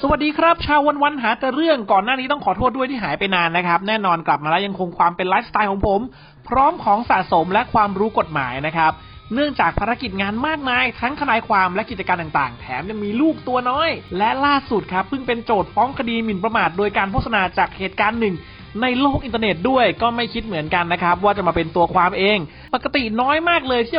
สวัสดีครับ ชาววันวันหาแต่เรื่องก่อนหน้านี้ต้องขอโทษด้วยที่หายไปนานนะครับ แน่นอนกลับมาแล้วยังคงความเป็นไลฟ์สไตล์ของผม พร้อมของสะสมและความรู้กฎหมายนะครับ เนื่องจากภารกิจงานมากมาย ทั้งทนายความและกิจการต่างๆ แถมยังมีลูกตัวน้อย และล่าสุดครับเพิ่งเป็นโจทย์ฟ้องคดีหมิ่นประมาทโดยการโฆษณาจากเหตุการณ์หนึ่ง ในโลกอินเทอร์เน็ตด้วยก็ไม่คิดเหมือนกันนะครับว่าจะมาเป็นตัวความเอง ปกติน้อยมากเลยที่จ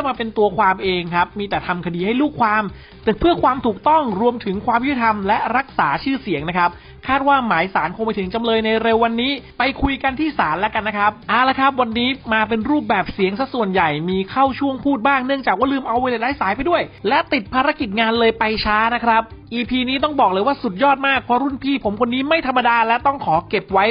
ะมาเป็นตัวความเองครับ มีแต่ทำคดีให้ลูกความแต่เพื่อความถูกต้องรวมถึงความยุติธรรมและรักษาชื่อเสียงนะครับ คาดว่าหมายสารคงไปถึงจำเลยในเร็ววันนี้ไปคุยกันที่ศาลแล้วกันนะครับเอาละครับวันนี้มาเป็นรูปแบบเสียงซะส่วนใหญ่มีเข้าช่วงพูดบ้างเนื่องจากว่าลืมเอาไว้ในไร้สายไปด้วย และติดภารกิจงานเลยไปช้านะครับ EP นี้ต้องบอกเลยว่าสุดยอดมากเพราะรุ่นพี่ผมคนนี้ไม่ธรรมดาและต้องขอเก็บไว้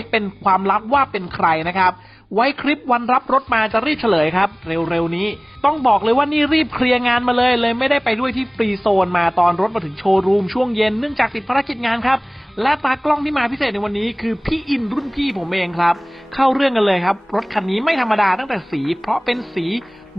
เป็นความลับว่าเป็นใครนะครับ ไว้คลิปวันรับรถมาจะรีบเฉลยครับเร็วๆนี้ ต้องบอกเลยว่านี่รีบเคลียร์งานมาเลยเลยไม่ได้ไปด้วยที่ฟรีโซนมาตอนรถมาถึงโชว์รูมช่วงเย็นเนื่องจากติดภารกิจงานครับ และตากล้องที่มาพิเศษในวันนี้คือพี่อินรุ่นพี่ผมเองครับ เข้าเรื่องกันเลยครับ รถคันนี้ไม่ธรรมดาตั้งแต่สี เพราะเป็นสี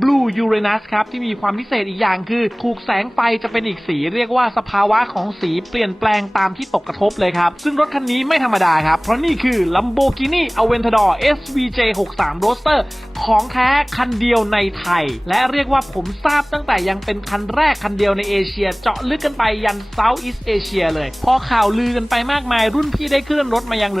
Blue Uranus ครับที่มีความพิเศษอีกอย่างคือ ถูกแสงไฟจะเป็นอีกสี เรียกว่าสภาวะของสีเปลี่ยนแปลงตามที่ตกกระทบเลยครับ ซึ่งรถคันนี้ไม่ธรรมดาครับ เพราะนี่คือ Lamborghini Aventador SVJ 63 Roadster ของแท้คันเดียวในไทย และเรียกว่าผมทราบตั้งแต่ยังเป็นคันแรกคันเดียวในเอเชีย เจาะลึกกันไปยัน Southeast Asia เลย พอข่าวลือกันไปมากมายรุ่นพี่ได้เคลื่อนรถมายังเรื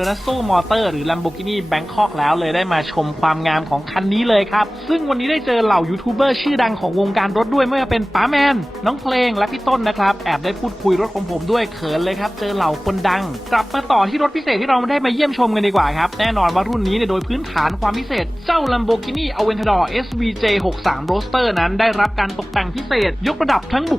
อนัสโซมอเตอร์หรือ Lamborghini Bangkok แล้วเลยได้มาชมความงามของคันนี้เลยครับ ซึ่งวันนี้ได้เจอเหล่ายูทูบเบอร์ชื่อดังของวงการรถด้วยไม่ว่าเป็นป๋าแมน น้องเพลงและพี่ต้นนะครับ แอบได้พูดคุยรถของผมด้วยเขินเลยครับ เจอเหล่าคนดัง กลับมาต่อที่รถพิเศษที่เราได้มาเยี่ยมชมกันดีกว่าครับ แน่นอนว่ารุ่นนี้เนี่ยโดยพื้นฐานความพิเศษ เจ้า Lamborghini Aventador SVJ 63 Roadster นั้นได้รับการตกแต่งพิเศษ ยกระดับทั้งบุ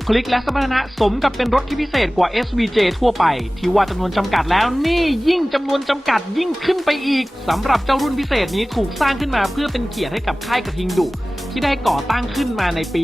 คลิกและสมรรถนะสมกับเป็นรถที่พิเศษกว่า SVJ ทั่วไป ที่ว่าจำนวนจำกัดแล้วนี่ยิ่งจำนวนจำกัดยิ่งขึ้นไปอีกสำหรับเจ้ารุ่นพิเศษนี้ถูกสร้างขึ้นมาเพื่อเป็นเกียรติให้กับค่ายกระทิงดุ ที่ได้ก่อตั้งขึ้นมาในปี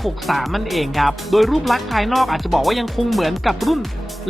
1963 นั่นเองครับ โดยรูปลักษณ์ภายนอกอาจจะบอกว่ายังคงเหมือนกับรุ่น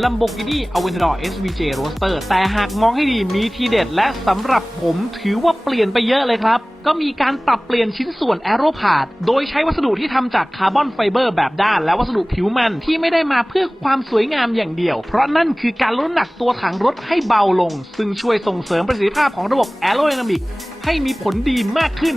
Lamborghini Aventador SVJ Roadster แต่หากมองให้ดีมีทีเด็ดและสำหรับผมถือว่าเปลี่ยนไปเยอะเลยครับ ก็มีการปรับเปลี่ยนชิ้นส่วนแอโรพาดโดยใช้วัสดุที่ทำจากคาร์บอนไฟเบอร์แบบด้าน และวัสดุผิวมันที่ไม่ได้มาเพื่อความสวยงามอย่างเดียว เพราะนั่นคือการลดน้ำหนักตัวถังรถให้เบาลง ซึ่งช่วยส่งเสริมประสิทธิภาพของระบบแอโร d y นามิกให้มีผลดีมากขึ้น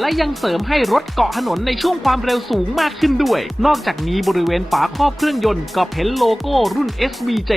และยังเสริมให้รถเกาะถนนในช่วงความเร็วสูงมากขึ้นด้วย นอกจากนี้บริเวณฝาครอบเครื่องยนต์ก็เพ้นโลโก้รุ่น SVJ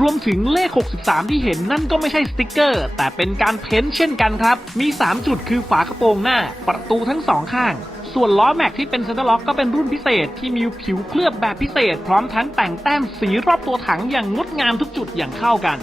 รวมถึงเลข 63 ที่เห็นนั่นก็ไม่ใช่สติกเกอร์ แต่เป็นการเพ้นเช่นกันครับ มี 3 จุดคือฝากระโปรงหน้า ประตูทั้งสองข้าง ส่วนล้อแม็กที่เป็นเซนเตอร์ล็อกก็เป็นรุ่นพิเศษที่มีผิวเคลือบแบบพิเศษ พร้อมทั้งแต่งแต้มสีรอบตัวถังอย่างงดงามทุกจุดอย่างเข้ากัน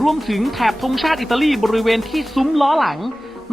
รวมถึงแถบธงชาติอิตาลีบริเวณที่ซุ้มล้อหลัง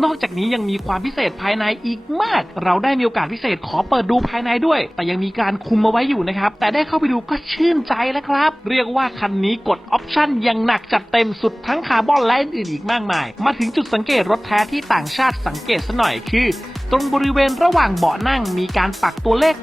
นอกจากนี้ยังมีความพิเศษภายในอีกมาก เราได้มีโอกาสพิเศษขอเปิดดูภายในด้วย แต่ยังมีการคุมมาไว้อยู่นะครับ แต่ได้เข้าไปดูก็ชื่นใจแล้วครับ เรียกว่าคันนี้กดออปชั่นอย่างหนักจัดเต็มสุดทั้งคาร์บอนและอื่นอีกมากมาย มาถึงจุดสังเกตรถแท้ที่ต่างชาติสังเกตซะหน่อยคือ ตรงบริเวณระหว่างเบาะนั่งมีการปักตัวเลข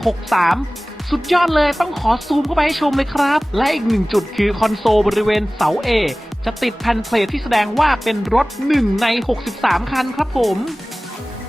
63สุดยอดเลยต้องขอซูมเข้าไปให้ชมเลยครับ และอีกหนึ่งจุดคือคอนโซลบริเวณเสา A จะติดแผ่นเพลทที่แสดงว่าเป็นรถ 1 ใน 63 คันครับผม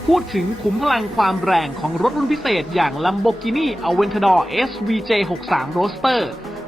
พูดถึงขุมพลังความแรงของรถรุ่นพิเศษอย่าง Lamborghini Aventador SVJ 63 Roadster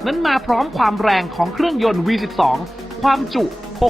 นั้นมาพร้อมความแรงของเครื่องยนต์ V12 ความจุ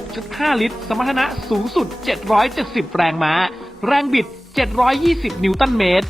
6.5 ลิตร สมรรถนะสูงสุด 770 แรงม้า แรงบิด 720 นิวตันเมตร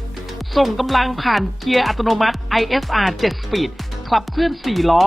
ส่งกำลังผ่านเกียร์อัตโนมัติ ISR 7 Speed ขับเคลื่อน 4 ล้อ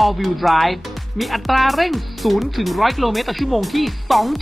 All Wheel Drive มีอัตราเร่ง 0 ถึง 100 กิโลเมตรต่อชั่วโมงที่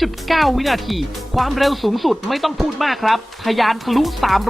2.9 วินาที ความเร็วสูงสุดไม่ต้องพูดมากครับทะยานทะลุ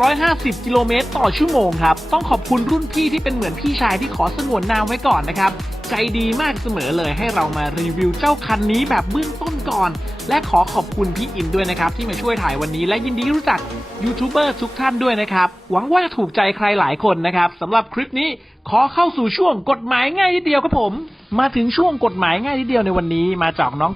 350 กิโลเมตรต่อชั่วโมงครับ ต้องขอบคุณรุ่นพี่ที่เป็นเหมือนพี่ชายที่ขอสงวนนามไว้ก่อนนะครับใจดีมากเสมอเลยให้เรามารีวิวเจ้าคันนี้แบบเบื้องต้นก่อน และขอขอบคุณพี่อินด้วยนะครับ ที่มาช่วยถ่ายวันนี้และยินดีรู้จักยูทูบเบอร์ทุกท่านด้วยนะครับ หวังว่าจะถูกใจใครหลายคนนะครับสำหรับคลิปนี้ขอเข้าสู่ช่วงกฎหมายง่ายนิดเดียวครับผม มาถึงช่วงกฎหมายง่ายนิดเดียวในวันนี้ มาจากน้อง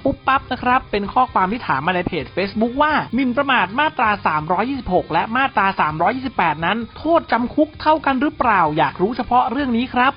ปุ๊บปั๊บนะครับ เป็นข้อความที่ถามมาในเพจ Facebook ว่ามินประมาทมาตรา 326 และมาตรา 328 นั้น โทษจำคุกเท่ากันหรือเปล่า อยากรู้เฉพาะเรื่องนี้ครับ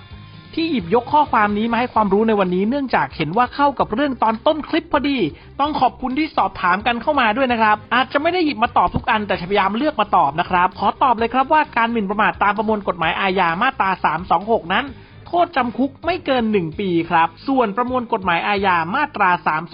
ที่หยิบยกข้อความนี้มาให้ความรู้ในวันนี้ เนื่องจากเห็นว่าเข้ากับเรื่องตอนต้นคลิปพอดี ต้องขอบคุณที่สอบถามกันเข้ามาด้วยนะครับ อาจจะไม่ได้หยิบมาตอบทุกอันแต่พยายามเลือกมาตอบนะครับ ขอตอบเลยครับว่าการหมิ่นประมาทตามประมวลกฎหมายอาญามาตรา 326 นั้นโทโทษจำคุกไม่เกิน 1 ปีครับ ส่วนประมวลกฎหมายอาญามาตรา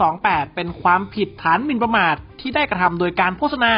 328 เป็นความผิดฐานหมิ่นประมาทที่ได้กระทำโดยการโฆษณา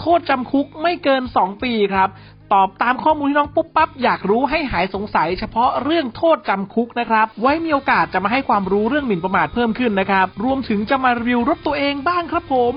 โทษจำคุกไม่เกิน 2 ปีครับ ตอบตามข้อมูลที่น้องปุ๊บปั๊บอยากรู้ให้หายสงสัยเฉพาะเรื่องโทษจำคุกนะครับ ไว้มีโอกาสจะมาให้ความรู้เรื่องหมิ่นประมาทเพิ่มขึ้นนะครับ รวมถึงจะมารีวิวรถตัวเองบ้างครับผม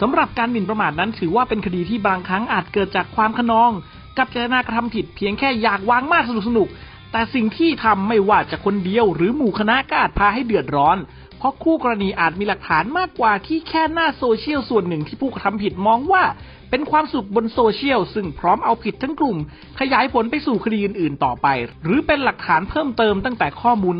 สำหรับการหมิ่นประมาทนั้นถือว่าเป็นคดีที่บางครั้งอาจเกิดจากความขนอง กับเจตนากระทำผิดเพียงแค่อยากวางมาสนุกสนุกแต่สิ่งที่ทำไม่ว่าจะคนเดียวหรือหมู่คณะก็อาจพาให้เดือดร้อน เพราะคู่กรณีอาจมีหลักฐานมากกว่าที่แค่หน้าโซเชียลส่วนหนึ่งที่ผู้กระทำผิดมองว่า เป็นความสุขบนโซเชียล ซึ่งพร้อมเอาผิดทั้งกลุ่ม ขยายผลไปสู่คดีอื่นๆ ต่อไป หรือเป็นหลักฐานเพิ่มเติมตั้งแต่ข้อมูล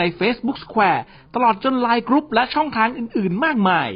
ใน Facebook Square ตลอดจนไลน์กรุ๊ปและช่องทางอื่นๆ มากมาย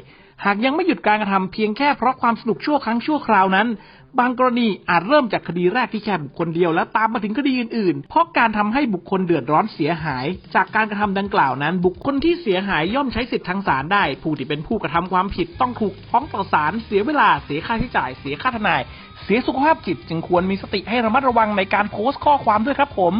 หากยังไม่หยุดการกระทำเพียงแค่เพราะความสนุกชั่วครั้งชั่วคราวนั้น บางกรณีอาจเริ่มจากคดีแรกที่แค่บุคคลเดียวแล้วตามมาถึงคดีอื่นๆ เพราะการทำให้บุคคลเดือดร้อนเสียหาย จากการกระทำดังกล่าวนั้น บุคคลที่เสียหายย่อมใช้สิทธิทางศาลได้ ผู้ที่เป็นผู้กระทำความผิดต้องถูกฟ้องต่อศาลเสียเวลาเสียค่าใช้จ่าย เสียค่าทนาย เสียสุขภาพจิตจึงควรมีสติให้ระมัดระวังในการโพสต์ข้อความด้วยครับผม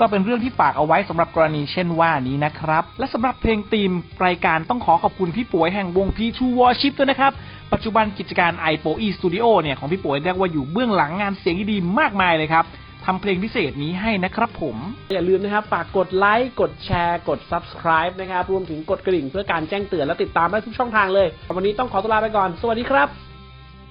ก็เป็นเรื่องที่ฝากเอาไว้สำหรับกรณีเช่นว่านี้นะครับ และสำหรับเพลงธีมรายการต้องขอขอบคุณพี่ป่วยแห่งวง P2 Worship ด้วยนะครับ ปัจจุบันกิจการ i p o e Studio เนี่ยของพี่ป่วยเรียกว่าอยู่เบื้องหลังงานเสียงดีๆมากมายเลยครับทำเพลงพิเศษนี้ให้นะครับผม อย่าลืมนะครับฝากกดไลค์กดแชร์กด subscribe นะครับรวมถึงกดกระดิ่งเพื่อการแจ้งเตือนและติดตามได้ทุกช่องทางเลย วันนี้ต้องขอตัวลาไปก่อน สวัสดีครับ